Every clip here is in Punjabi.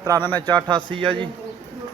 93488 ਆ ਜੀ।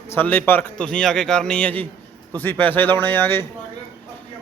ਸੱਲੇ ਪਰਖ ਤੁਸੀਂ ਆ ਕੇ ਕਰਨੀ ਹੈ ਜੀ। ਤੁਸੀਂ ਪੈਸੇ ਲਾਉਣੇ ਆਗੇ।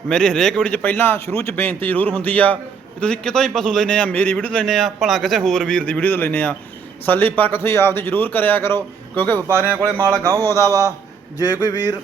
ਮੇਰੀ ਹਰੇਕ ਵੀਡੀਓ 'ਚ ਪਹਿਲਾਂ ਸ਼ੁਰੂ 'ਚ ਬੇਨਤੀ ਜ਼ਰੂਰ ਹੁੰਦੀ ਆ ਵੀ ਤੁਸੀਂ ਕਿਤੋਂ ਹੀ ਪਸ਼ੂ ਲੈਨੇ ਆ, ਮੇਰੀ ਵੀਡੀਓ ਲੈਨੇ ਆ, ਭਲਾ ਕਿਸੇ ਹੋਰ ਵੀਰ ਦੀ ਵੀਡੀਓ ਤੋਂ ਲੈਨੇ ਆ। ਸੱਲੀ ਪਰਖ ਤੁਸੀਂ ਆਪਦੀ ਜ਼ਰੂਰ ਕਰਿਆ ਕਰੋ, ਕਿਉਂਕਿ ਵਪਾਰੀਆਂ ਕੋਲੇ ਮਾਲ ਗਾਉਂ ਆਉਂਦਾ ਵਾ। ਜੇ ਕੋਈ ਵੀਰ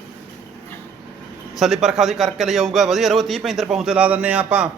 ਸੱਲੀ ਪਰਖਾ ਦੀ ਕਰਕੇ ਲੈ ਜਾਊਗਾ, ਵਧੀਆ ਰਹੋ 30 35 ਪਹੁੰਚ ਤੇ ਲਾ ਦਿੰਨੇ ਆ ਆਪਾਂ।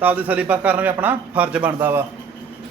ਤਾਂ ਆਪਦੀ ਸੱਲੀ ਪਰਖ ਕਰਨ ਵੀ ਆਪਣਾ ਫਰਜ਼ ਬਣਦਾ ਵਾ।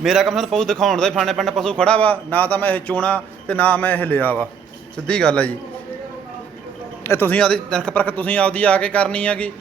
ਮੇਰਾ ਕੰਮ ਤੁਹਾਨੂੰ ਪਸ਼ੂ ਦਿਖਾਉਣ ਦਾ ਹੀ ਫਾਣੇ ਪਿੰਡ ਪਸ਼ੂ ਖੜਾ ਵਾ, ਨਾ ਤਾਂ ਮੈਂ ਇਹ ਚੋਣਾ ਤੇ ਨਾ ਮੈਂ ਇਹ ਲਿਆ ਵਾ। ਸਿੱਧੀ ਗੱਲ ਹੈ ਜੀ। ਇਹ ਤੁਸੀਂ ਆਪਦੀ ਨਿਰਖ ਪਰਖ ਤੁਸੀਂ ਆਪਦੀ ਆ ਕੇ ਕਰਨੀ ਹੈਗੀ।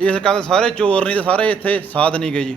ਇਸ ਕੰਮ ਸਾਰੇ ਚੋਰ ਨਹੀਂ ਤੇ ਸਾਰੇ ਇੱਥੇ ਸਾਧ ਨਹੀਂ ਗਏ ਜੀ।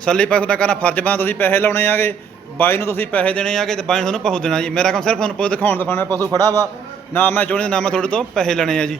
ਸੱਲੀ ਪਰਖ ਦਾ ਕਰਨਾ ਫਰਜ਼ ਬਣਦਾ ਤੁਸੀਂ ਪੈਸੇ ਲਾਉਣੇ ਆਗੇ ਬਾਈ ਨੂੰ ਤੁਸੀਂ ਪੈਸੇ ਦੇਣੇ ਆਗੇ ਤੇ ਬਾਈ ਨੂੰ ਤੁਹਾਨੂੰ ਪਸ਼ੂ ਦੇਣਾ ਜੀ। ਮੇਰਾ ਕੰਮ ਸਿਰਫ ਤੁਹਾਨੂੰ ਪਸ਼ੂ ਦਿਖਾਉਣ ਦਾ ਫਾਣੇ ਪਸ਼ੂ ਖੜਾ ਵਾ। ਨਾ ਮੈਂ ਚੋਣੀ ਨਾ ਮੈਂ ਤੁਹਾਡੇ ਤੋਂ ਪੈਸੇ ਲੈਣੇ ਆ ਜੀ।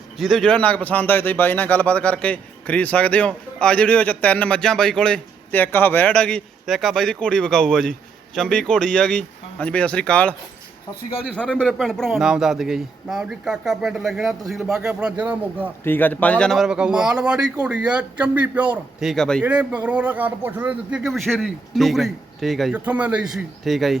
ਜਿਹਦੇ ਵਿੱਚ ਜਿਹੜਾ ਨਾਗ ਪਸੰਦ ਆਏ, ਤੁਸੀਂ ਬਾਈ ਨਾਲ ਗੱਲਬਾਤ ਕਰਕੇ ਖਰੀਦ ਸਕਦੇ ਹੋ। ਅੱਜ ਦੀ ਵੀਡੀਓ ਵਿੱਚ ਤਿੰਨ ਮੱਝਾਂ ਬਾਈ ਕੋਲੇ ਤੇ ਇੱਕ ਆਹ ਵੈੜ ਹੈਗੀ। ਤੇ ਇੱਕ ਆ ਬਾਈ ਦੀ ਘੋੜੀ ਵਿਕਾਊ ਆ ਜੀ। ਚੰਬੀ ਘੋੜੀ ਹੈਗੀ। ਹਾਂਜੀ ਬਾਈ ਸਤਿ ਸ੍ਰੀ ਅਕਾਲ। ਸਤਿ ਸ਼੍ਰੀ ਅਕਾਲ ਜੀ ਸਾਰੇ ਮੇਰੇ ਭੈਣ ਭਰਾਵਾਂ ਨੂੰ। ਨਾਮ ਦੱਸ ਦਈਏ ਜੀ। ਨਾਮ ਜੀ ਕਾਕਾ ਪਿੰਡ ਲੱਗਣਾ ਤਹਿਸੀਲ ਬਾਗਾ ਆਪਣਾ ਜ਼ਿਲ੍ਹਾ ਮੋਗਾ। ਠੀਕ ਆ ਅੱਜ ਪੰਜ ਜਾਨਵਰ ਵਿਕਾਊ ਆ। ਮਾਲਵਾੜੀ ਘੋੜੀ ਆ ਚੰਬੀ ਪਿਓਰ। ਠੀਕ ਆ ਬਾਈ। ਇਹਨੇ ਬਗਰੋਂ ਦਾ ਕਾਰਡ ਪੁੱਛ ਲੈ ਦਿੱਤੀ ਕਿ ਵਿਸ਼ੇਰੀ ਠੀਕ ਆ ਨੁਕਰੀ ਠੀਕ ਆ ਜੀ। ਜਿੱਥੋਂ ਮੈਂ ਲਈ ਸੀ। ਠੀਕ ਆ ਜੀ।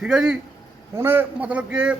ਠੀਕ ਹੈ ਜੀ? ਹੁਣ ਮਤਲਬ ਕਿ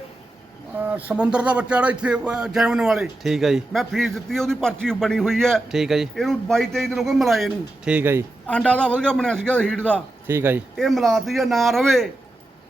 ਸਮੁੰਦਰ ਦਾ ਬੱਚਾ ਜਿਹੜਾ ਇੱਥੇ ਜੈਮਨ ਵਾਲੇ। ਠੀਕ ਆ ਜੀ। ਮੈਂ ਫੀਸ ਦਿੱਤੀ ਉਹਦੀ ਪਰਚੀ ਬਣੀ ਹੋਈ ਹੈ। ਠੀਕ ਆ ਜੀ। ਇਹਨੂੰ 22 23 ਦਿਨ ਹੋ ਗਏ ਮਲਾਏ ਨੂੰ। ਠੀਕ ਆ ਜੀ। ਆਂਡਾ ਦਾ ਵਧੀਆ ਬਣਿਆ ਸੀਗਾ ਹੀਟ ਦਾ। ਠੀਕ ਆ ਜੀ। ਇਹ ਮਿਲਾਤੀ ਆ ਨਾ ਰਵੇ।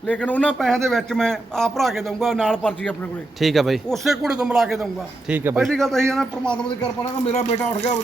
ਲੇਕਿਨ ਉਹਨਾਂ ਪੈਸਿਆਂ ਦੇ ਵਿੱਚ ਮੈਂ ਆਪ ਭਰਾ ਕੇ ਦਊਂਗਾ ਨਾਲ ਪਰਚੀ ਆਪਣੇ ਕੋਲੇ। ਠੀਕ ਆ ਬਾਈ। ਉਸੇ ਘੋੜੇ ਤੋਂ ਮਿਲਾ ਕੇ ਦਊਂਗਾ। ਠੀਕ ਆ ਬਾਈ। ਪਹਿਲੀ ਗੱਲ ਤਾਂ ਇਹ ਹੈ ਨਾ ਪ੍ਰਮਾਤਮਾ ਦੀ ਕਿਰਪਾ ਨਾਲ ਮੇਰਾ ਬੇਟਾ ਉੱਠ ਗਿਆ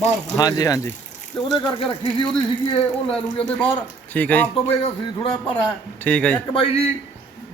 ਬਾਹਰ। ਹਾਂਜੀ ਹਾਂਜੀ। ਤੇ ਉਹਦੇ ਕਰਕੇ ਰੱਖੀ ਸੀ ਉਹਦੀ ਸੀਗੀ ਇਹ ਉਹ ਲੈ ਲੂ ਜਾਂਦੇ ਬਾਹਰ। ਠੀਕ ਜੀ। ਆਪ ਤੋਂ ਬਈ ਸੀ ਥੋੜਾ ਭਰਾ ਹੈ ਠੀਕ ਆ ਜੀ। ਇੱਕ ਬਾਈ ਜੀ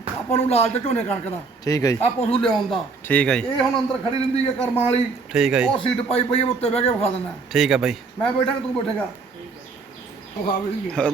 ਆਪਾਂ ਨੂੰ ਲਾਲ ਤੇ ਝੋਨੇ ਕਣਕ ਦਾ। ਠੀਕ ਆ ਜੀ। ਆ ਪਸ਼ੂ ਲਿਆਉਣ ਦਾ। ਠੀਕ ਆ ਜੀ। ਇਹ ਹੁਣ ਅੰਦਰ ਖੜੀ ਰਹਿੰਦੀ ਹੈ ਕਰਮਾਂ ਵਾਲੀ। ਠੀਕ ਆ ਜੀ। ਉਹ ਸੀਟ ਪਾਈ ਪਈ ਹੈ ਉੱਤੇ ਬਹਿ ਕੇ ਵਿਖਾ ਦਿੰਦਾ। ਠੀਕ ਆ ਬਾਈ। ਮੈਂ ਬੈਠਾ ਕਿ ਤੂੰ ਬੈਠੇਗਾ। ਵਿਖਾ ਵੀ ਅਹ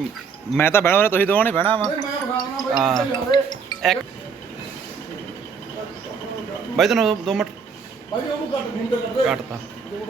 ਮੈਂ ਤਾਂ ਬਹਿਣਾ ਤੁਸੀਂ ਦੋਵਾਂ ਨੇ ਬਹਿਣਾ ਵਾ। ਮੈਂ ਵਿਖਾ ਦਿੰਦਾ ਬਾਈ ਕਿੱਥੇ ਜਾਵੇ। ਇੱਕ ਬਾਈ ਤੁਹਾਨੂੰ ਦੋ ਮਿੰਟ। ਬਾਈ ਉਹਨੂੰ ਕੱਟ ਫੁੰਡੇ ਕਰਦੇ ਕੱਟਤਾ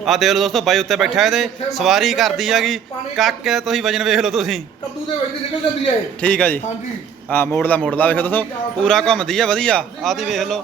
ਆ ਦੇਖ ਲਓ ਦੋਸਤੋ ਬਾਈ ਉੱਤੇ ਬੈਠਾ ਇਹਦੇ। ਸਵਾਰੀ ਕਰਦੀ ਹੈਗੀ ਕਾਕੇ ਤੁਸੀਂ ਵਜਨ ਵੇਖ ਲਓ ਤੁਸੀਂ। ਕੱਦੂ ਦੇ ਵਿੱਚ ਨਿਕਲ ਜਾਂਦੀ ਹੈ ਇਹ। ਠੀਕ ਆ ਜੀ। ਹਾਂਜੀ। ਹਾਂ ਮੋੜਲਾ ਮੋੜਲਾ ਵੇਖੋ ਦੱਸੋ ਪੂਰਾ ਘੁੰਮਦੀ ਆ ਵਧੀਆ। ਆਹ ਦੀ ਵੇਖ ਲਓ।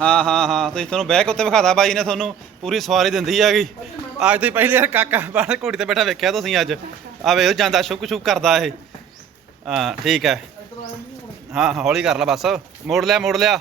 ਹਾਂ ਹਾਂ ਹਾਂ ਤੁਸੀਂ ਤੁਹਾਨੂੰ ਬਹਿ ਕੇ ਉੱਤੇ ਵਿਖਾਦਾ ਬਾਈ ਨੇ ਤੁਹਾਨੂੰ ਪੂਰੀ ਸਵਾਰੀ ਦਿੰਦੀ ਹੈਗੀ। ਅੱਜ ਤੁਸੀਂ ਪਹਿਲੀ ਵਾਰ ਕਾਕਾ ਬਾਹਰ ਘੋੜੀ ਤੇ ਬੈਠਾ ਵੇਖਿਆ ਤੁਸੀਂ ਅੱਜ। ਆ ਵੇਖੋ ਜਾਂਦਾ ਸ਼ੁਕ ਸ਼ੁਕ ਕਰਦਾ ਇਹ। ਹਾਂ ਠੀਕ ਹੈ। ਹਾਂ ਹਾਂ, ਹੌਲੀ ਕਰ ਲੈ ਬਸ। ਮੋੜ ਲਿਆ ਮੋੜ ਲਿਆ।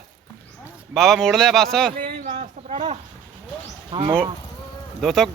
ਬਾਬਾ ਮੋੜ ਲਿਆ ਬਸ। ਮੋ ਦੋਸਤੋ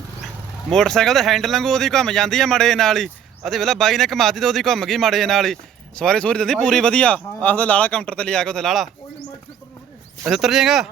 ਮੋਟਰਸਾਈਕਲ ਦੇ ਹੈਂਡਲ ਵਾਂਗੂ ਉਹਦੀ ਘੁੰਮ ਜਾਂਦੀ ਆ ਮੜੇ ਨਾਲ ਹੀ। ਅਤੇ ਵੇਲਾ ਬਾਈ ਨੇ ਘਮਾਤੀ ਤੇ ਉਹਦੀ ਘੁੰਮ ਗਈ ਮੜੇ ਨਾਲ ਹੀ। ਸਵਾਰੀ ਸੂਰੀ ਦਿੰਦੀ ਪੂਰੀ ਵਧੀਆ। ਆਖਦਾ ਲਾਲਾ ਕਾਊਂਟਰ ਤੇ ਲਿਆ ਕੇ ਉੱਥੇ ਲਾਲਾ। ਅੱਛਾ ਉਤਰ ਜਾਏਗਾ?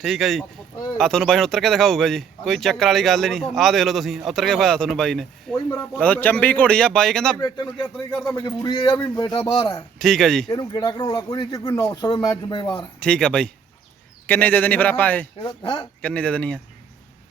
ਠੀਕ ਹੈ ਜੀ। ਆ ਤੁਹਾਨੂੰ ਬਾਈ ਹੁਣ ਉਤਰ ਕੇ ਦਿਖਾਊਗਾ ਜੀ। ਕੋਈ ਚੱਕਰ ਵਾਲੀ ਗੱਲ ਨਹੀਂ। ਆਹ ਦੇਖ ਲਓ ਤੁਸੀਂ ਉਤਰ ਕੇ ਵਿਖਾਇਆ ਤੁਹਾਨੂੰ ਬਾਈ ਨੇ। ਜਦੋਂ ਚੰਬੀ ਘੋੜੀ ਆ ਬਾਈ ਕਹਿੰਦਾ ਬੇਟੇ ਨੂੰ ਕਿਸ ਨਹੀਂ ਕਰਦਾ ਮਜਬੂਰੀ ਇਹ ਆ ਵੀ ਬੇਟਾ ਬਾਹਰ ਹੈ ਠੀਕ ਹੈ ਜੀ। ਇਹਨੂੰ ਗੇੜਾ ਕਢਾਉਣ ਵਾਲਾ ਕੋਈ ਨਹੀਂ ਜੇ ਕੋਈ 900 ਰੁਪਏ ਮੈਂ ਜ਼ਿੰਮੇਵਾਰ ਹਾਂ ਠੀਕ ਹੈ ਬਾਈ। ਕਿੰਨੇ ਦੇ ਦੇਣੀ ਫਿਰ ਆਪਾਂ ਇਹ? ਕਿੰਨੇ ਦੇ ਦੇਣੀ ਆ?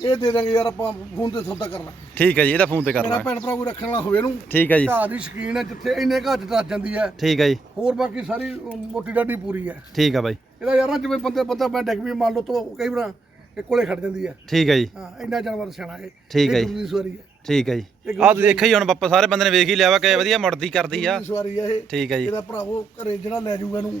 ਇਹ ਦੇ ਦਾਂਗੇ ਯਾਰ ਆਪਾਂ ਫੋਨ ਤੇ ਸੌਦਾ ਕਰਨਾ। ਠੀਕ ਹੈ ਜੀ ਇਹਦਾ ਫੋਨ ਤੇ ਕਰ ਮੇਰਾ ਲਾਂ ਭੈਣ ਭਰਾ ਕੋਈ ਰੱਖਣ ਵਾਲਾ ਹੋਵੇ ਇਹਨੂੰ। ਠੀਕ ਹੈ ਜੀ। ਘਾਹ ਦੀ ਸ਼ਕੀਨ ਹੈ ਜਿੱਥੇ ਇੰਨੇ ਘਾਹ ਚ ਦੱਸ ਜਾਂਦੀ ਹੈ। ਠੀਕ ਹੈ ਜੀ। ਹੋਰ ਬਾਕੀ ਸਾਰੀ ਮੋਟੀ ਡਾਡੀ ਪੂਰੀ ਹੈ। ਠੀਕ ਹੈ ਬਾਈ। ਇਹਦਾ ਯਾਰ ਨਾ ਜਿਵੇਂ ਬੰਦੇ ਬੰਦਾ ਮੈਂ ਡੈਕ ਵੀ ਮੰਨ ਲਓ ਤੋਂ ਕਈ ਵਾਰ ਇਹ ਕੋਲੇ ਖੜ ਜਾਂਦੀ ਹੈ। ਠੀਕ ਹੈ ਜੀ। ਹਾਂ ਇੰਨਾ ਜਾਨਵਰ ਸਿਆਣਾ ਇਹ। ਠੀਕ ਹੈ ਜੀ। ਗੁਰੂ ਦੀ ਸਵਾਰੀ ਹੈ। ਠੀਕ ਹੈ ਜੀ। ਆਹ ਤੁਸੀਂ ਦੇਖਿਆ ਹੀ ਹੁਣ ਪਾਪਾ ਸਾਰੇ ਬੰਦੇ ਨੇ ਵੇਖ ਹੀ ਲਿਆ ਵਾ ਕਿ ਵਧੀਆ ਮੁੜਦੀ ਕਰਦੀ ਆ। ਸਵਾਰੀ ਇਹ। ਠੀਕ ਹੈ ਜੀ। ਇਹਦਾ ਭਰਾਵੋ ਘਰੇ ਜਿਹੜਾ ਲੈ ਜਾਊਗਾ ਇਹਨੂੰ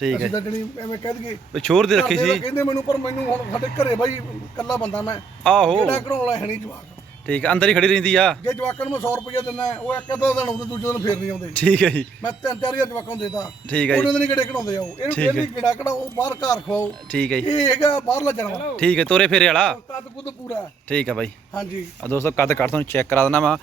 ਠੀਕ ਹੈ। ਅਸੀਂ ਤਾਂ ਜਣੀ ਐਵੇਂ ਕਹਿ ਦਈਏ। ਛੋਰ ਦੀ ਰੱਖੀ ਸੀ। ਕਹਿੰਦੇ ਮੈਨੂੰ ਪਰ ਮੈਨੂੰ ਹੁਣ ਸਾਡੇ ਘਰੇ ਬਾਈ ਇਕੱਲਾ ਬੰਦਾ ਮੈਂ। ਆਹੋ। ਜਿਹੜਾ ਕਢਾਉਣ ਵਾਲਾ ਹੈ ਨਹੀਂ ਜਵਾਕ। ਠੀਕ ਹੈ, ਅੰਦਰ ਹੀ ਖੜੀ ਰਹਿੰਦੀ ਆ। ਜੇ ਜਵਾਕਾਂ ਨੂੰ ਮੈਂ 100 ਰੁਪਏ ਦਿੰਦਾ ਉਹ ਇੱਕ ਅੱਧਾ ਦਿਨ ਆਉਂਦੇ ਦੂਜੇ ਦਿਨ ਫੇਰ ਨਹੀਂ ਆਉਂਦੇ। ਠੀਕ ਹੈ ਜੀ। ਮੈਂ ਤਿੰਨ ਚਾਰ ਹਜ਼ਾਰ ਜਵਾਕਾਂ ਨੂੰ ਦੇਦਾ ਠੀਕ ਹੈ ਜੀ। ਉਹਨਾਂ ਦੇ ਨਹੀਂ ਕਿਹੜੇ ਕਢਾਉਂਦੇ ਆ ਉਹ। ਇਹਨੂੰ ਫੇਰ ਨਹੀਂ ਕਿਹੜਾ ਕਢਾਓ ਬਾਹਰ ਘਰ ਖਵਾਓ। ਠੀਕ ਹੈ ਜੀ। ਇਹ ਹੈਗਾ ਬਾਹਰਲਾ ਜਾਨਵਰ ਠੀਕ ਹੈ ਤੋਰੇ ਫੇਰੇ ਵਾਲਾ। ਕੱਦ ਕੁੱਦ ਪੂਰਾ। ਠੀਕ ਹੈ ਬਾਈ। ਹਾਂਜੀ। ਆ ਦੋਸਤੋ ਕੱਦ ਕੱਟ ਤੁਹਾਨੂੰ ਚੈੱਕ ਕਰਾ ਦੇਣਾ ਵਾ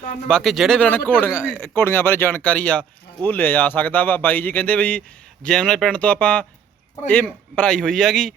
ਬਾਕੀ ਜਿਹੜੇ ਵੀਰਾਂ ਨੇ ਘੋੜੀਆਂ ਘੋੜੀਆਂ ਬਾਰੇ ਜਾਣਕਾਰੀ ਆ ਉਹ ਲੈ ਜਾ ਸਕਦਾ ਵਾ। ਬਾਈ ਜੀ ਕਹਿੰਦੇ ਵੀ ਜੈਮਨਲ ਪਿੰਡ ਤੋਂ ਆਪਾਂ ਇਹ ਭਰਾਈ ਹੋਈ ਹੈਗੀ।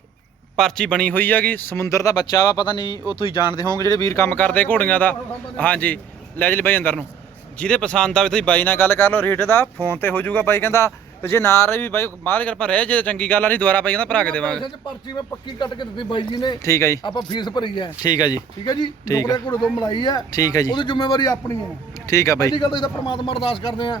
ਪਰਚੀ ਬਣੀ ਹੋਈ ਹੈਗੀ, ਸਮੁੰਦਰ ਦਾ ਬੱਚਾ ਵਾ, ਪਤਾ ਨਹੀਂ ਉਹ ਤੁਸੀਂ ਜਾਣਦੇ ਹੋਵੋਗੇ ਜਿਹੜੇ ਵੀਰ ਕੰਮ ਕਰਦੇ ਘੋੜੀਆਂ ਦਾ। ਹਾਂਜੀ, ਲੈ ਜਲੀ ਬਾਈ ਅੰਦਰ ਨੂੰ। ਜਿਹਦੇ ਪਸੰਦ ਆਵੇ ਤੁਸੀਂ ਬਾਈ ਨਾਲ ਗੱਲ ਕਰ ਲਓ, ਰੇਟ ਦਾ, ਫੋਨ ਤੇ ਹੋ ਜਾਊਗਾ ਬਾਈ ਕਹਿੰਦਾ ਤੇ ਜੇ ਨਾ ਰਹੇ ਵੀ ਬਾਈ ਮਾਰ ਕਰ ਰਹਿ ਜੇ ਚੰਗੀ ਗੱਲ ਆ ਨਹੀਂ ਦੁਬਾਰਾ ਬਾਈ ਕਹਿੰਦਾ ਭਰਾ ਕੇ ਦੇਵਾਂਗੇ। ਪੈਸੇ ਚ ਪਰਚੀ ਮੈਂ ਪੱਕੀ ਕੱਟ ਕੇ ਦਿੱਤੀ ਬਾਈ ਜੀ ਨੇ। ਠੀਕ ਹੈ ਜੀ। ਆਪਾਂ ਫੀਸ ਭਰੀ ਹੈ ਠੀਕ ਹੈ ਜੀ। ਠੀਕ ਹੈ ਜੀ? ਠੀਕ ਘੋੜੇ ਤੋਂ ਮਲਾਈ ਹੈ ਠੀਕ ਹੈ ਜੀ। ਉਹਦੀ ਜ਼ਿੰਮੇਵਾਰੀ ਆਪਣੀ ਹੈ ਠੀਕ ਹੈ ਬਾਈ। ਪਹਿਲੀ ਗੱਲ ਤਾਂ ਇਹਦਾ ਪ੍ਰਮਾਤਮਾ ਅਰਦਾਸ ਕਰਦੇ ਆ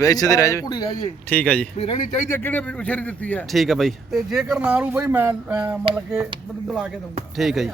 ਇੱਥੇ ਦੇ ਰਹਿ ਕੁੜੀ ਰਹਿ ਜੇ। ਠੀਕ ਹੈ ਜੀ। ਵੀ ਰਹਿਣੀ ਚਾਹੀਦੀ ਅੱਗੇ ਨੇ ਉਛੇਰੀ ਦਿੱਤੀ ਹੈ ਠੀਕ ਹੈ ਬਾਈ। ਤੇ ਜੇਕਰ ਨਾ ਰੂ ਬਈ ਮੈਂ ਮਤਲਬ ਕਿ ਮੈਨੂੰ ਦਿਲਾ ਕੇ ਦਊਂਗਾ। ਠੀਕ ਹੈ ਜੀ।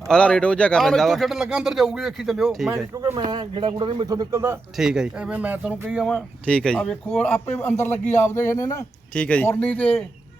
ਆਦਾ ਰੇਟ ਉਹ ਜਾ ਕਰ ਲੈਂਦਾ ਵਾ। ਛੱਡ ਲੱਗਾ ਅੰਦਰ ਜਾਊਗੀ ਵੇਖੀ ਚੱਲਿਓ। ਮੈਂ ਹੈ। ਕਿਉਂਕਿ ਮੈਂ ਗੇੜਾ ਗੂੜਾ ਨਹੀਂ ਮੈਥੋਂ ਨਿਕਲਦਾ। ਠੀਕ ਹੈ ਜੀ। ਐਵੇਂ ਮੈਂ ਤੁਹਾਨੂੰ ਕਹੀ ਜਾਵਾਂ। ਠੀਕ ਹੈ ਆ ਵੇਖੋ ਆਪੇ ਅੰਦਰ ਲੱਗੀ ਆਪਦੇ ਇਹਨੇ ਨਾ। ਠੀਕ ਹੈ ਜੀ। ਔਰਨੀ ਤੇ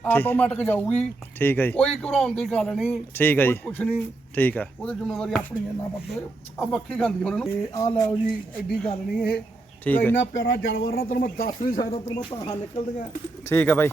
ਆਟੋਮੈਟਿਕ ਜਾਊਗੀ। ਠੀਕ ਹੈ ਜੀ। ਕੋਈ ਘਬਰਾਉਣ ਦੀ ਗੱਲ ਨਹੀਂ ਠੀਕ ਹੈ ਜੀ। ਕੁਛ ਨਹੀਂ। ਠੀਕ ਆ ਉਹਦੀ ਜ਼ਿੰਮੇਵਾਰੀ ਆਪਣੀ ਹੈ ਨਾ ਪੱਤੇ ਆ ਮੱਖੀ ਖਾਂਦੀ ਹੁਣ ਇਹਨੂੰ। ਤੇ ਆ ਲਓ ਜੀ ਐਡੀ ਗੱਲ ਨਹੀਂ ਇਹ। ਠੀਕ ਹੈ। ਇੰਨਾ ਪਿਆਰਾ ਜਾਨਵਰ ਨਾ ਤੈਨੂੰ ਮੈਂ ਦੱਸ ਨਹੀਂ ਸਕਦਾ ਤੈਨੂੰ ਮੈਂ ਤਾਹਾਂ ਨਿਕਲਦੀਆਂ। ਠੀਕ ਹੈ ਬਾਈ।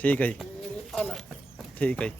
ਠੀਕ ਹੈ ਜੀ। ਠੀਕ ਹੈ ਜੀ।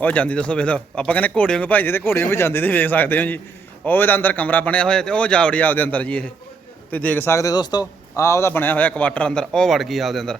ਉਹ ਜਾਂਦੀ ਦੱਸੋ ਵੇਖ ਲਓ। ਆਪਾਂ ਕਹਿੰਦੇ ਘੋੜਿਆਂ ਨੂੰ ਭਾਈ ਤੇ ਘੋੜਿਆਂ ਵੀ ਜਾਂਦੀ ਤੇ ਵੇਖ ਸਕਦੇ ਹੋ ਜੀ। ਉਹ ਇਹਦਾ ਅੰਦਰ ਕਮਰਾ ਬਣਿਆ ਹੋਇਆ ਤੇ ਉਹ ਜਾਵੜੀ ਆਪਦੇ ਅੰਦਰ ਜੀ ਇਹ। ਤੁਸੀਂ ਦੇਖ ਸਕਦੇ ਹੋ ਦੋਸਤੋ ਆ ਉਹਦਾ ਬਣਿਆ ਹੋਇਆ ਕੁਆਟਰ ਅੰਦਰ, ਉਹ ਵੜ ਗਈ ਆਪਦੇ ਅੰਦਰ।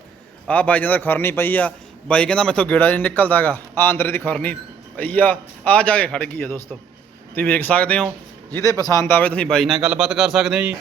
ਆ ਬਾਈ ਦੇ ਅੰਦਰ ਖੁਰਨੀ ਪਈ ਆ। ਬਾਈ ਕਹਿੰਦਾ ਮੈਥੋਂ ਗੇੜਾ ਨਹੀਂ ਨਿਕਲਦਾਗਾ। ਆ ਅੰਦਰ ਦੀ ਖੁਰਨੀ ਪਈ ਆ। ਆ ਜਾ ਕੇ ਖੜ ਗਈ ਆ ਦੋਸਤੋ। ਤੁਸੀਂ ਵੇਖ ਸਕਦੇ ਹੋ, ਜਿਹਦੇ ਪਸੰਦ ਆਵੇ ਤੁਸੀਂ ਬਾਈ ਨਾਲ ਗੱਲਬਾਤ ਕਰ ਸਕਦੇ ਹੋ ਜੀ।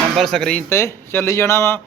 ਨੰਬਰ ਸਕਰੀਨ ਤੇ ਚੱਲੀ ਜਾਣਾ ਵਾ।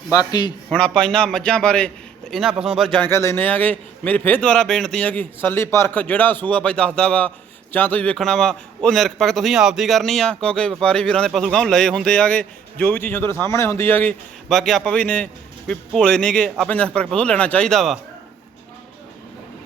ਬਾਕੀ ਹੁਣ ਆਪਾਂ ਇਹਨਾਂ ਮੱਝਾਂ ਬਾਰੇ ਇਹਨਾਂ ਪਸ਼ੂਆਂ ਬਾਰੇ ਜਾਣਕਾਰੀ ਲੈਣੇ ਆਗੇ। ਮੇਰੀ ਫੇਰ ਦੁਬਾਰਾ ਬੇਨਤੀ ਹੈ ਕਿ ਸੱਲੀ ਪਰਖ ਜਿਹੜਾ ਸੂਆ ਬਾਈ ਦੱਸਦਾ ਵਾ, ਜਾਂ ਤੁਸੀਂ ਵੇਖਣਾ ਵਾ, ਉਹ ਨਿਰਪੱਖ ਤੁਸੀਂ ਆਪਦੀ ਕਰਨੀ ਆ, ਕਿਉਂਕਿ ਵਪਾਰੀ ਵੀਰਾਂ ਦੇ ਪਸ਼ੂ ਗਾਉਂ ਲਏ ਹੁੰਦੇ ਆਗੇ, ਜੋ ਵੀ ਚੀਜ਼ ਤੁਹਾਡੇ ਸਾਹਮਣੇ ਹੁੰਦੀ ਹੈਗੀ ਬਾਕੀ ਆਪਾਂ ਵੀ ਨੇ ਵੀ ਭੋਲੇ ਨਹੀਂਗੇ ਆਪਣੇ ਨਿਰਖ ਪਰਖ ਪਸ਼ੂ ਲੈਣਾ ਚਾਹੀਦਾ ਵਾ।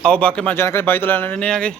ਆਓ ਬਾਕੀ ਮੈਂ ਜਾਣਕਾਰੀ ਬਾਈ ਤੋਂ ਲੈ ਲੈਣੇ ਆਗੇ।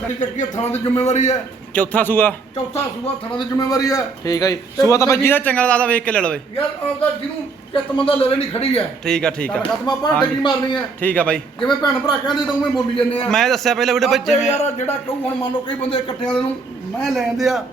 ਖੜੀ ਚੱਕੀ ਥਾਂ ਦੀ ਜ਼ਿੰਮੇਵਾਰੀ ਹੈ। ਚੌਥਾ ਸੂਆ। ਚੌਥਾ ਸੂਆ ਥਾਂ ਦੀ ਜ਼ਿੰਮੇਵਾਰੀ ਹੈ। ਠੀਕ ਹੈ ਜੀ। ਸੂਆ ਤਾਂ ਬਾਈ ਜਿਹਦਾ ਚੰਗਾ ਲੱਗਦਾ ਵੇਖ ਕੇ ਲੈ ਲਵੇ ਯਾਰ ਆਪਦਾ ਜਿਹਨੂੰ ਚਿੱਤ ਮੰਦਾ ਲੈ ਲੈਣੀ ਖੜੀ ਹੈ। ਠੀਕ ਆ ਠੀਕ ਆ। ਖਤਮ ਆਪਾਂ ਡੱਗੀ ਮਾਰਨੀ ਹੈ। ਠੀਕ ਆ ਬਾਈ। ਜਿਵੇਂ ਭੈਣ ਭਰਾ ਕਹਿੰਦੇ ਤਾਂ ਉਵੇਂ ਬੋਲੀ ਜੰਨੇ ਆ। ਮੈਂ ਦੱਸਿਆ ਪਹਿਲਾਂ ਵੀਡੀਓ ਵਿੱਚ ਜਿਵੇਂ ਯਾਰ ਜਿਹੜਾ ਕਹੂ ਹੁਣ ਮੰਨ ਲਓ ਕਈ ਬੰਦੇ ਇਕੱਠਿਆਂ ਦੇ ਨੂੰ ਮੈਂ ਲੈ ਆਂਦੇ ਆ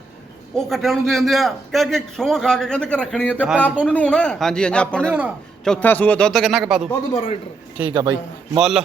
ਉਹ ਇਕੱਠਿਆਂ ਨੂੰ ਦੇ ਦਿੰਦੇ ਆ। ਕਹਿ ਕੇ ਸੋਹਾਂ ਖਾ ਕੇ ਕਹਿੰਦੇ ਕਿ ਰੱਖਣੀ ਹੈ ਤੇ ਪਾਪ ਉਹਨਾਂ ਨੂੰ ਹੋਣਾ। ਹਾਂਜੀ ਹਾਂਜੀ ਆਪਾਂ ਨੂੰ ਹੋਣਾ। ਚੌਥਾ ਸੂਆ ਦੁੱਧ ਕਿੰਨਾ ਕੁ ਪਾ ਦੂ ਦੁੱਧ 12 ਲੀਟਰ। ਠੀਕ ਆ ਬਾਈ। ਮੁੱਲ।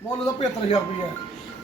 ਮੁੱਲ ਦਾ 75000 ਰੁਪਏ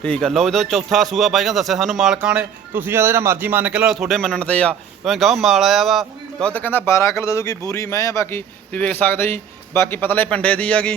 ਠੀਕ ਆ ਲਓ ਇਹਦਾ ਚੌਥਾ ਸੂਆ ਬਾਈ ਕਹਿੰਦਾ ਦੱਸਿਆ ਸਾਨੂੰ ਮਾਲਕਾਂ ਨੇ ਤੁਸੀਂ ਜਾਂ ਜਿਹੜਾ ਮਰਜ਼ੀ ਮੰਨ ਕੇ ਲਓ ਤੁਹਾਡੇ ਮੰਨਣ ਤੇ ਆ। ਤੁਸੀਂ ਗਾਉ ਮਾਲ ਆਇਆ ਵਾ ਦੁੱਧ ਕਹਿੰਦਾ 12 ਕਿਲੋ ਦੇ ਦੂਗੀ ਬੂਰੀ ਮੈਂ ਆ ਬਾਕੀ ਤੁਸੀਂ ਵੇਖ ਸਕਦੇ ਜੀ। ਬਾਕੀ ਪਤਲੇ ਪਿੰਡੇ ਦੀ ਹੈਗੀ।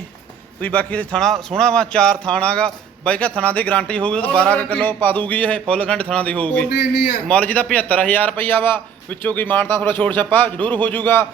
ਤੁਸੀਂ ਬਾਕੀ ਥਣਾ ਸੋਹਣਾ ਵਾ ਚਾਰ ਥਾਣਾਗਾ ਬਾਈ ਕਾ ਥਣਾ ਦੀ ਗਾਰੰਟੀ ਹੋਊਗੀ ਤਾਂ 12 ਕਿਲੋ ਪਾ ਦੂਗੀ ਇਹ ਫੁੱਲ ਗੰਢ ਥਣਾ ਦੀ ਹੋਊਗੀ। ਮੁੱਲ ਜਿਹਦਾ 75000 ਰੁਪਈਆ ਵਾ ਵਿੱਚੋਂ ਕੋਈ ਮਾਨਤਾ ਥੋੜਾ ਛੋੜ ਛੱਪਾ ਜ਼ਰੂਰ ਹੋ ਜਾਊਗਾ।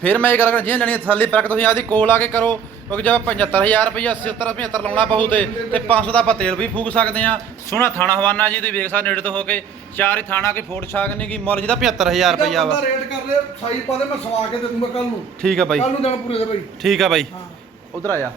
ਫਿਰ ਮੈਂ ਇਹ ਗੱਲ ਕਰਾਂ ਜਿਹਨਾਂ ਜਣੀ ਥੱਲੇ ਪ੍ਰਕ ਤੁਸੀਂ ਆਦੀ ਕੋਲ ਆ ਕੇ ਕਰੋ ਕਿਉਂਕਿ ਜੇ 75000 ਰੁਪਈਆ 70 75 ਲਾਉਣਾ ਪਊ ਤੇ ਤੇ 500 ਦਾ ਆਪਾਂ ਤੇਲ ਵੀ ਫੂਕ ਸਕਦੇ ਆ ਸੋਹਣਾ ਥਾਣਾ ਹਵਾਨਾ ਜੀ ਤੁਸੀਂ ਵੇਖ ਸਕਦੇ ਨੇੜੇ ਤੋਂ ਹੋ ਕੇ। ਚਾਰ ਹੀ ਥਾਣਾ ਕੋਈ ਫੋੜ ਛਾਕ ਨਹੀਂ ਗੀ ਮੁੱਲ ਜਿਹਦਾ 75000 ਰੁਪਈਆ ਵਾ। ਰੇਟ ਕਰ ਲੈ ਸਾਈ ਪਾ ਦੇ ਮੈਂ ਸਵਾ ਕੇ ਦੇ ਦੂੰਗਾ ਕੱਲ ਨੂੰ। ਠੀਕ ਆ ਬਾਈ। ਕੱਲ ਨੂੰ ਜਾਣਾ ਪੂਰੇ ਦੇ ਬਾਈ। ਠੀਕ ਆ ਬਾਈ। ਹਾਂ। ਉਧਰ ਆਇਆ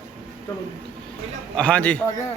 ਚਲੋ ਜੀ। ਹਾਂਜੀ। ਆ ਗਿਆ।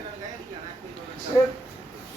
ਇਹ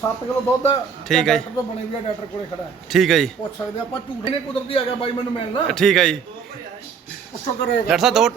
7 ਕਿਲੋ ਦੁੱਧ ਹੈ। ਠੀਕ ਹੈ ਜੀ। ਤੋਂ ਬਣੇ ਵੀ ਆ ਡਾਕਟਰ ਕੋਲੇ ਖੜਾ ਹੈ। ਠੀਕ ਆ ਜੀ। ਪੁੱਛ ਸਕਦੇ ਆਪਾਂ ਝੂਠ ਨੇ ਕੁਦਰਤੀ ਆ ਗਿਆ ਬਾਈ ਮੈਨੂੰ ਮਿਲਣਾ। ਠੀਕ ਜੀ। ਡਾਕਟਰ ਸਾਹਿਬ ਦੋ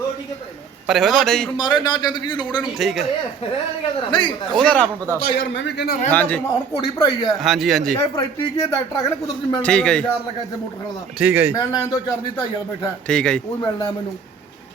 ਭਰੇ ਹੋਏ ਤੁਹਾਡੇ ਜੀ? ਮਾਰੇ ਨਾ ਜ਼ਿੰਦਗੀ ਦੀ ਲੋੜ ਇਹਨੂੰ। ਠੀਕ ਹੈ। ਨਹੀਂ ਉਹਦਾ ਰਾਪ ਨੂੰ ਪਤਾ। ਪਤਾ ਯਾਰ ਮੈਂ ਵੀ ਕਹਿੰਦਾ ਰਹਿ ਹਾਂਜੀ। ਹੁਣ ਘੋੜੀ ਭਰਾਈ ਹੈ। ਹਾਂਜੀ ਹਾਂਜੀ। ਇਹ ਭਰਾਈ ਟੀਕੇ ਡਾਕਟਰ ਆ ਨਾ ਕੁਦਰਤੀ ਮਿਲਣਾ ਠੀਕ ਹੈ ਜੀ। ਬਾਜ਼ਾਰ ਲੱਗਾ ਇੱਥੇ ਮੋਟਰ ਖੜਾ ਦਾ। ਠੀਕ ਹੈ ਜੀ। ਮਿਲਣਾ ਇਹਦੇ ਚਰਨੀ ਢਾਈ ਵਾਲਾ ਬੈਠਾ ਹੈ। ਠੀਕ ਹੈ ਜੀ। ਉਹ ਮਿਲਣਾ ਹੈ ਮੈਨੂੰ।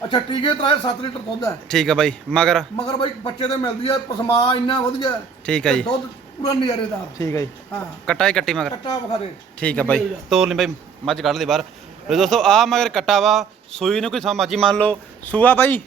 ਅੱਛਾ ਟੀਕੇ ਤਰਾਏ 7 ਲੀਟਰ ਦੁੱਧ ਹੈ। ਠੀਕ ਆ ਬਾਈ ਮਗਰ। ਮਗਰ ਬਾਈ ਬੱਚੇ ਤੇ ਮਿਲਦੀ ਹੈ ਪਸਮਾ ਇੰਨਾ ਵਧੀਆ ਹੈ। ਠੀਕ ਆ ਜੀ। ਦੁੱਧ ਪੂਰਾ ਨਜ਼ਾਰੇਦਾਰ ਠੀਕ ਆ ਜੀ। ਹਾਂ। ਕੱਟਾ ਹੀ ਕੱਟੀ ਮਗਰ। ਕੱਟਾ ਵਿਖਾ ਦੇ। ਠੀਕ ਆ ਬਾਈ ਤੋਰ ਲਈ ਬਾਈ ਮੱਝ ਕੱਢ ਲਈ ਬਾਹਰ। ਲਓ ਦੋਸਤੋ ਆ ਮਗਰ ਕੱਟਾ ਵਾ। ਸੂਈ ਨੂੰ ਕੋਈ ਮਰਜ਼ੀ ਮੰਨ ਲਓ। ਸੂਆ ਬਾਈ?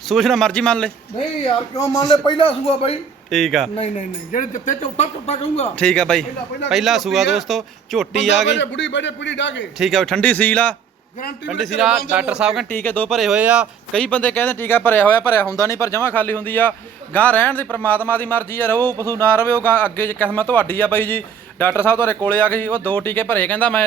ਸੂਛਣਾ ਮਰਜ਼ੀ ਮੰਨ ਲੈ। ਨਹੀਂ ਯਾਰ ਕਿਉਂ ਮੰਨ ਲੈ? ਪਹਿਲਾ ਸੂਆ ਬਾਈ। ਠੀਕ ਆ। ਨਹੀਂ ਨਹੀਂ ਨਹੀਂ। ਜਿਹੜੇ ਜਿੱਥੇ ਚੌਥਾ ਚੌਥਾ ਕਹੂੰਗਾ। ਠੀਕ ਆ ਬਾਈ। ਪਹਿਲਾ- ਸੂਆ। ਦੋਸਤੋ ਝੋਟੀ ਆ ਗਈ। ਬੁੜੀ ਬੜੇ ਪੀੜੀ ਡਾ ਕੇ। ਠੀਕ ਆ ਠੰਡੀ ਸੀਲ ਆ। ਗਾਰੰਟੀ ਠੰਡੀ ਸੀਲ ਆ। ਡਾਕਟਰ ਸਾਹਿਬ ਕਹਿੰਦੇ ਟੀਕੇ ਦੋ ਭਰੇ ਹੋਏ ਆ। ਕਈ ਬੰਦੇ ਕਹਿੰਦੇ ਟੀਕਾ ਭਰਿਆ ਹੋਇਆ ਭਰਿਆ ਹੁੰਦਾ ਨਹੀਂ ਪਰ ਜਮਾ ਖਾਲੀ ਹੁੰਦੀ ਆ। ਗਾਂ ਰਹਿਣ ਦੀ ਪ੍ਰਮਾਤਮਾ ਦੀ ਮਰਜ਼ੀ ਆ ਰਹੋ ਪਸ਼ੂ ਨਾ ਰਵੇ ਉਹ ਅੱਗੇ ਕਿਸਮਤ ਤੁਹਾਡੀ ਆ ਬਾਈ ਜੀ। ਡਾਕਟਰ ਸਾਹਿਬ ਤੁਹਾਡੇ ਕੋਲੇ ਆ ਗਏ ਉਹ ਦੋ ਟੀਕੇ ਭਰੇ ਕਹਿੰਦਾ ਮੈਂ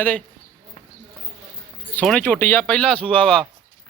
ਇਹਦੇ। ਸੋਹਣੀ ਝੋਟੀ ਆ ਪਹਿਲਾ ਸੂਆ ਵਾ।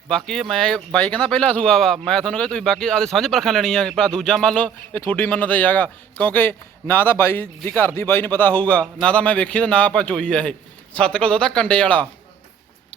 ਬਾਕੀ ਮੈਂ ਬਾਈ ਕਹਿੰਦਾ ਪਹਿਲਾ ਸੂਆ ਵਾ। ਮੈਂ ਤੁਹਾਨੂੰ ਕਹਿੰਦਾ ਤੁਸੀਂ ਬਾਕੀ ਆਦੇ ਸਾਂਝ ਪਰਖਾਂ ਲੈਣੀਆਂ ਭਰਾ ਦੂਜਾ ਮੰਨ ਲਓ ਇਹ ਤੁਹਾਡੀ ਮੰਨ ਤੇ ਜਾਗਾ ਕਿਉਂਕਿ ਨਾ ਤਾਂ ਬਾਈ ਦੀ ਘਰ ਦੀ ਬਾਈ ਨੂੰ ਪਤਾ ਹੋਊਗਾ ਨਾ ਤਾਂ ਮੈਂ ਵੇਖੀ ਤੇ ਨਾ ਆਪਾਂ ਚੋਈ ਆ ਇਹ। ਸੱਤ ਕਿਲੋ ਆ ਕੰਡੇ ਵਾਲਾ।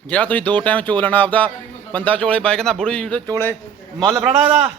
ਜਿਹੜਾ ਤੁਸੀਂ ਦੋ ਟਾਈਮ ਚੋ ਲੈਣਾ ਆਪਦਾ ਬੰਦਾ ਚੋਲੇ ਬਾਈ ਕਹਿੰਦਾ ਬੁੜੀ ਚੋਲੇ ਮੁੱਲ ਬਣਾ ਇਹਦਾ?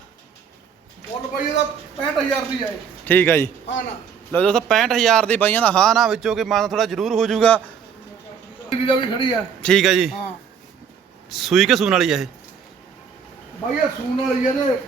ਮੁੱਲ ਬਾਈ ਇਹਦਾ 65000 ਦੀ ਹੈ ਠੀਕ ਆ ਜੀ। ਹਾਂ ਨਾ। ਲਓ ਦੋਸਤੋ 65000 ਦੀ ਬਾਈਆਂ ਦਾ ਹਾਂ ਨਾ ਵਿੱਚੋਂ ਕਿ ਮਨ ਥੋੜਾ ਜ਼ਰੂਰ ਹੋ ਜਾਊਗਾ। ਦੀ ਦਾ ਵੀ ਖੜੀ ਹੈ ਠੀਕ ਆ ਜੀ। ਹਾਂ। ਸੂਈ ਕੇ ਸੂਣ ਵਾਲੀ ਆ ਇਹ? ਬਾਈ ਇਹ ਸੂਣ ਵਾਲੀ ਹੈ ਤੇ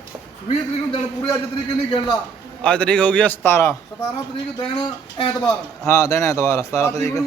20 ਤਰੀਕ ਨੂੰ ਦਿਨ ਪੂਰੇ ਅੱਜ ਤਰੀਕ ਨਹੀਂ ਗਿਣਦਾ ਅੱਜ ਤਰੀਕ ਹੋ ਗਈ ਆ 17 17 ਤਰੀਕ ਦਿਨ ਐਤਵਾਰ। ਹਾਂ ਦਿਨ ਐਤਵਾਰ 17 ਅੱਜ ਤਰੀਕ। ਹਾਂ।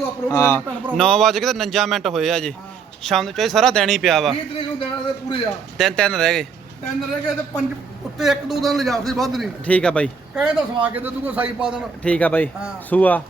ਹੋਈ ਭੈਣ ਭਰਾ। 9 ਵਜੇ ਕੇ 49 ਮਿੰਟ ਹੋਏ ਆ ਜੀ। ਸ਼ਾਮ ਨੂੰ ਚਾਹੀ ਸਾਰਾ ਦਿਨ ਹੀ ਪਿਆ ਵਾ। 20 ਤਰੀਕ ਨੂੰ ਦਿਨ ਦੇ ਪੂਰੇ ਆ। ਤਿੰਨ ਤਿੰਨ ਰਹਿ ਗਏ। ਤਿੰਨ ਰਹਿ ਗਏ ਤੇ ਪੰਜ ਉੱਤੇ ਇੱਕ ਦੋ ਦਿਨ ਲਿਜਾ ਸੀ ਵੱਧ ਨਹੀਂ। ਠੀਕ ਆ ਬਾਈ। ਕਹੇ ਤਾਂ ਸਵਾ ਕੇ ਤੇ ਤੂੰ ਸਾਈ ਪਾ ਦੇਣਾ। ਠੀਕ ਆ ਬਾਈ। ਸੂਆ।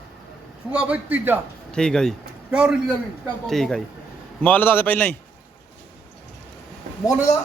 ਸੂਆ ਬਾਈ ਤੀਜਾ। ਠੀਕ ਆ ਜੀ। ਪਿਓਰ ਨਹੀਂ ਦਾ ਵੀ ਚੱਲ ਪਾਓ। ਠੀਕ ਆ ਜੀ। ਮੁੱਲ ਦੱਸ ਦੇ ਪਹਿਲਾਂ ਹੀ। ਮੁੱਲ ਦਾ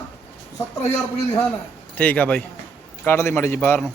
70000 ਰੁਪਏ ਦੀ ਹਾਨ ਹੈ। ਠੀਕ ਆ ਬਾਈ। ਕੱਢ ਲਈ ਮੜੀ ਜੀ ਬਾਹਰ ਨੂੰ।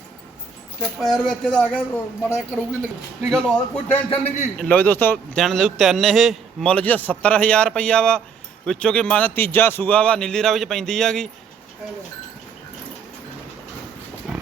ਤੇ ਪੈਰ ਵਿੱਚ ਇਹਦਾ ਆ ਗਿਆ ਮੜਾ ਕਰੂਗੀ ਲਿਖਾ ਲਵਾ ਕੋਈ ਟੈਨਸ਼ਨ ਨਹੀਂ ਜੀ ਲਓ ਜੀ ਦੋਸਤੋ ਦਿਨ ਲਈ ਤਿੰਨ ਇਹ। ਮੁੱਲ ਜੀ ਦਾ 70000 ਰੁਪਈਆ ਵਾ ਵਿੱਚੋਂ ਕਿ ਮਾਨ ਤੀਜਾ ਸੂਆ ਵਾ ਨੀਲੀ ਰਾਵੀ ਚ ਪੈਂਦੀ ਹੈਗੀ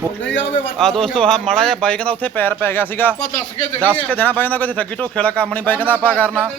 ਨਹੀਂ ਆਵੇ ਆ ਦੋਸਤੋ ਆਹ ਮਾੜਾ ਜਿਹਾ ਬਾਈਕ ਦਾ ਉੱਥੇ ਪੈਰ ਪੈ ਗਿਆ ਸੀਗਾ। ਆਪਾਂ ਦੱਸ ਕੇ ਦੇਣੀ ਦੱਸ ਕੇ ਦੇਣਾ ਪੈਂਦਾ ਕੋਈ ਠੱਗੀ ਢੋਖੇ ਵਾਲਾ ਕੰਮ ਨਹੀਂ ਬਾਈਕ ਦਾ ਆਪਾਂ ਕਰਨਾ।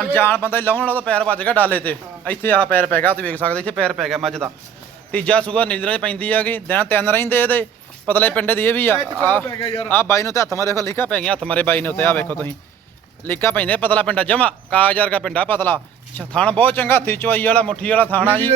ਅਣਜਾਣ ਬੰਦਾ ਹੀ ਲਾਉਣ ਵਾਲਾ ਉਹਦਾ ਪੈਰ ਵੱਜ ਗਿਆ ਡਾਲੇ ਤੇ। ਇੱਥੇ ਆਹ ਪੈਰ ਪੈ ਗਿਆ ਤੁਸੀਂ ਵੇਖ ਸਕਦੇ ਇੱਥੇ ਪੈਰ ਪੈ ਗਿਆ ਮੱਝ ਦਾ। ਤੀਜਾ ਸੂਆ ਨੀਲੀ ਰਾਵੀ ਪੈਂਦੀ ਹੈਗੀ ਦਿਨ ਤਿੰਨ ਰਹਿੰਦੇ ਇਹਦੇ। ਪਤਲੇ ਪਿੰਡੇ ਦੀ ਇਹ ਵੀ ਆ। ਆ ਆ ਬਾਈ ਨੂੰ ਤੇ ਹੱਥ ਮਾਰੇ ਦੇਖੋ ਲਿਖਾ ਪੈ ਗਿਆ ਹੱਥ ਮਾਰੇ ਬਾਈ ਨੇ ਉੱਤੇ ਆ ਵੇਖੋ ਤੁਸੀਂ। ਲਿਖਾ ਪੈਂਦੇ ਪਤਲਾ ਪਿੰਡਾ ਜਮਾ ਕਾਗਜ਼ ਵਰਗਾ ਪਿੰਡਾ ਪਤਲਾ। ਅੱਛਾ, ਥਣ ਬਹੁਤ ਚੰਗਾ ਹੱਥੀ ਚਵਾਈ ਵਾਲਾ ਮੁੱਠੀ ਵਾਲਾ ਥਾਣਾ ਜੀ।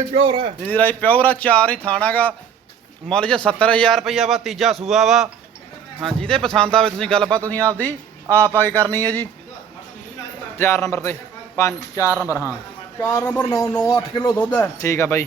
ਰਾਈ ਪਿਓਰ ਆ ਚਾਰ ਹੀ ਥਾਣਾਗਾ। ਮੁੱਲ ਜੇ 70000 ਰੁਪਈਆ ਵਾ ਤੀਜਾ ਸੂਆ ਵਾ। ਹਾਂ ਜਿਹਦੇ ਪਸੰਦ ਆਵੇ ਤੁਸੀਂ ਗੱਲਬਾਤ ਤੁਸੀਂ ਆਪਦੀ ਆਪ ਆ ਕੇ ਕਰਨੀ ਹੈ ਜੀ। 4 ਨੰਬਰ ਤੇ 5 4 ਨੰਬਰ ਹਾਂ। 4 ਨੰਬਰ 9 9 8 ਕਿਲੋ ਦੁੱਧ ਹੈ। ਠੀਕ ਆ ਬਾਈ।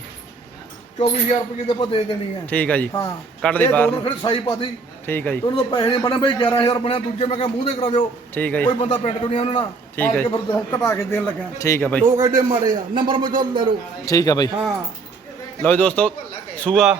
24000 ਰੁਪਏ ਦੇ ਆਪਾਂ ਦੇ ਦੇਣੀ ਹੈ। ਠੀਕ ਆ ਜੀ। ਹਾਂ। ਕੱਢ ਦੇ ਬਾਹਰ। ਦੋਨੋਂ ਫਿਰ ਸਾਈ ਪਾਤੀ। ਠੀਕ ਆ ਜੀ। ਦੋਨੋਂ ਤੋਂ ਪੈਸੇ ਨਹੀਂ ਬਣੇ ਬਈ 11000 ਬਣਿਆ ਦੂਜੇ ਮੈਂ ਕਿਹਾ ਮੂੰਹ ਤੇ ਕਰਾ ਦਿਓ। ਠੀਕ ਆ ਕੋਈ ਜੀ ਬੰਦਾ ਪਿੰਡ ਤੋਂ ਨਹੀਂ ਉਹਨਾਂ ਨਾਲ ਠੀਕ। ਆ ਕੇ ਫਿਰ ਹੁਣ ਘਟਾ ਕੇ ਦੇਣ ਲੱਗਾ ਠੀਕ ਆ ਬਾਈ। ਲੋਕ ਐਡੇ ਮਾੜੇ ਆ। ਨੰਬਰ ਮੇਰੇ ਲੈ ਲਓ। ਠੀਕ ਆ ਬਾਈ। ਹਾਂ। ਲਓ ਜੀ ਦੋਸਤੋ ਸੂਆ।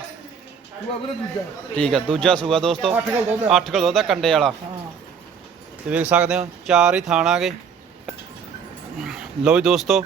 ਵੀਰੇ ਦੂਜਾ। ਠੀਕ ਆ ਦੂਜਾ ਸੂਆ ਦੋਸਤੋ। 8 ਕਿਲੋ ਦੁੱਧ ਹੈ 8 ਕਿਲੋ ਦਾ ਕੰਡੇ ਵਾਲਾ। ਹਾਂ। ਤੇ ਵੇਖ ਸਕਦੇ ਹੋ ਚਾਰ ਹੀ ਥਾਣ ਆ ਗਏ। ਲਓ ਜੀ ਦੋਸਤੋ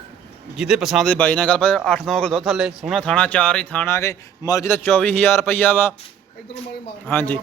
ਜਿਹਦੇ ਪਸੰਦ ਦੇ ਬਾਈ ਨਾਲ ਗੱਲ ਪਰ 8-9 ਕਿਲੋ ਦੁੱਧ ਥੱਲੇ ਸੋਹਣਾ ਥਾਣਾ ਚਾਰ ਹੀ ਥਾਣ ਆ ਗਏ। ਮੁੱਲ ਜਿਹਦਾ 24000 ਰੁਪਈਆ ਵਾ। ਇਧਰੋਂ ਮਾਰੇ ਮਾਰ। ਹਾਂਜੀ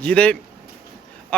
ਜਿਹਦੇ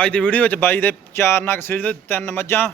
ਅੱਜ ਦੀ ਵੀਡੀਓ ਵਿੱਚ ਬਾਈ ਦੇ ਚਾਰ ਨਗ ਸੀਰ ਦੇ ਤਿੰਨ ਮੱਝਾਂ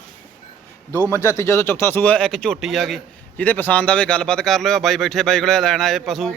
ਦੋ ਮੱਝਾਂ ਤੀਜਾ ਤੋਂ ਚੌਥਾ ਸੂਆ ਇੱਕ ਝੋਟੀ ਆ ਗਈ। ਜਿਹਦੇ ਪਸੰਦ ਆਵੇ ਗੱਲਬਾਤ ਕਰ ਲਿਓ ਬਾਈ ਬੈਠੇ ਬਾਈ ਕੋਲੇ ਲੈਣ ਆਏ ਪਸ਼ੂ।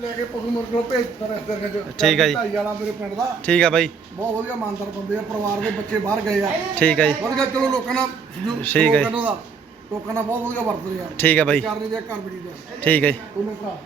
ਲੈ ਕੇ ਪਸ਼ੂ ਮੁਰਗੇ ਨੂੰ ਭੇਜਦਾ ਰਸਤੇ ਦੇ ਵਿੱਚ। ਠੀਕ ਹੈ ਜੀ। ਢਾਈ ਵਾਲਾ ਮੇਰੇ ਪਿੰਡ ਦਾ। ਠੀਕ ਆ ਬਾਈ। ਬਹੁਤ ਵਧੀਆ ਇਮਾਨਦਾਰ ਬੰਦੇ ਆ ਪਰਿਵਾਰ ਦੇ ਬੱਚੇ ਬਾਹਰ ਗਏ ਆ। ਠੀਕ ਆ ਜੀ। ਵਧੀਆ ਚਲੋ ਲੋਕਾਂ ਨਾਲ ਸਹਿਯੋਗ- ਠੀਕ ਹੈ। ਸਹਿਯੋਗ ਇਹਨਾਂ ਦਾ। ਲੋਕਾਂ ਨਾਲ ਬਹੁਤ ਵਧੀਆ ਵਰਤਦੇ ਆ। ਠੀਕ ਆ ਬਾਈ। ਕਰਨੇ ਦੇ ਘਰ ਬੜੀ ਦੇ ਠੀਕ ਹੈ ਜੀ। ਉਹਨੇ ਭਰਾ।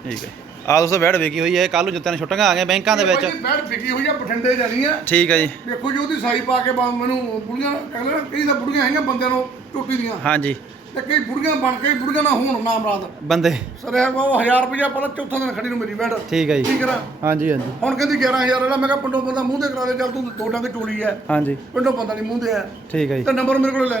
ਠੀਕ ਹੈ ਆ ਦੋਸਤੋ ਵੈੜ ਵੇਖੀ ਹੋਈ ਹੈ ਕੱਲ ਨੂੰ ਜੁੱਤਿਆਂ ਦੀਆਂ ਛੁੱਟੀਆਂ ਆ ਗਈਆਂ ਬੈਂਕਾਂ ਦੇ ਵਿੱਚ। ਬੈਡ ਵਿਕੀ ਹੋਈ ਆ ਬਠਿੰਡੇ ਜਾਣੀ ਆ। ਠੀਕ ਹੈ ਜੀ। ਵੇਖੋ ਜੀ ਉਹਦੀ ਸਾਈ ਪਾ ਕੇ ਬਾ ਮੈਨੂੰ ਬੁੜੀਆਂ ਕਹਿੰਦੇ ਨਾ ਕਈ ਤਾਂ ਬੁੜੀਆਂ ਹੈਗੀਆਂ ਬੰਦਿਆਂ ਨੂੰ ਟੁੱਟੀ ਦੀਆਂ। ਹਾਂਜੀ। ਤੇ ਕਈ ਬੁੜੀਆਂ ਬਣ ਕੇ ਬੁੜੀਆਂ ਨਾ ਹੋਣ ਨਾਮ ਰਾਤ। ਬੰਦੇ। ਸਰ ਇਹ ਉਹ 1000 ਰੁਪਇਆ ਪਹਿਲਾਂ ਚੌਥਾ ਦਿਨ ਖੜੀ ਨੂੰ ਮੇਰੀ ਬੈਡ ਠੀਕ ਹੈ ਕੀ ਜੀ ਕਰਾਂ? ਹਾਂਜੀ ਹਾਂਜੀ। ਹੁਣ ਕਹਿੰਦੀ 11000 ਵਾਲਾ ਮੈਂ ਕਿਹਾ ਪਿੰਡੋਂ ਬੰਦਾ ਮੂੰਹ ਤੇ ਕਰਾ ਦੇ ਚੱਲ ਤੂੰ ਦੋ ਡੰਗ ਚੋਲੀ ਐ। ਹਾਂਜੀ। ਪਿੰਡੋਂ ਬੰਦਾ ਨਹੀਂ ਮੂੰਹ ਤੇ ਆ ਠੀਕ ਹੈ ਜੀ। ਤੇ ਨੰਬਰ ਮੇਰੇ ਕੋਲ ਲੈ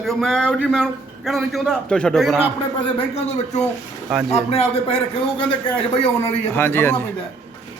ਲਿਓ। ਮੈਂ ਉਹ ਜੀ ਮੈਂ ਉਹਨੂੰ ਕਹਿਣਾ ਨਹੀਂ ਚਾਹੁੰਦਾ। ਚਲੋ ਛੱਡੋ ਕਈ ਵਾਰ ਪਰਾਂ। ਆਪਣੇ ਪੈਸੇ ਬੈਂਕਾਂ ਦੇ ਵਿੱਚੋਂ ਹਾਂਜੀ, ਆਪਣੇ ਆਪ ਦੇ ਪੈਸੇ ਰੱਖੇ ਉਹ ਕਹਿੰਦੇ ਕੈਸ਼ ਬਈ ਆਉਣ ਵਾਲੀ ਹੈ ਤੇ ਹਾਂਜੀ, ਕੱਢਣਾ ਹਾਂਜੀ। ਪੈਂਦਾ ਹੈ।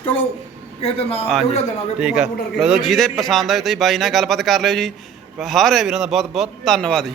ਚਲੋ ਕਿਸੇ ਦੇ ਨਾਮ ਤੇ ਉਹਦਾ ਦੇਣਾ ਹਾਂਜੀ ਠੀਕ ਆ। ਜਦੋਂ ਜਿਹਦੇ ਪਸੰਦ ਆਏ ਤੁਸੀਂ ਬਾਈ ਨਾਲ ਗੱਲਬਾਤ ਕਰ ਲਿਓ ਜੀ। ਹਰ ਵੀਰਾਂ ਦਾ ਬਹੁਤ ਬਹੁਤ ਧੰਨਵਾਦ ਜੀ।